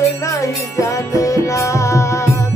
नहीं जाने ला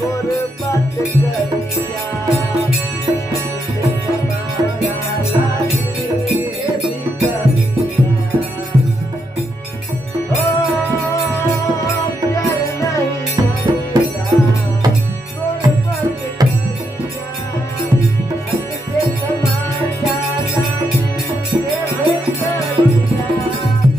गुरबत करिया।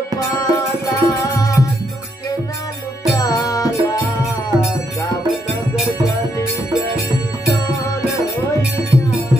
Thank you.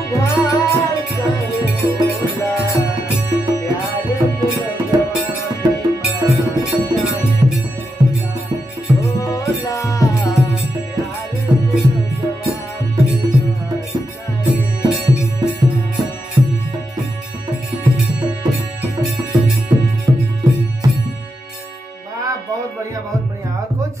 बहुत बढ़िया बहुत बढ़िया। और कुछ?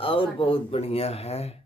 और बहुत बढ़िया है।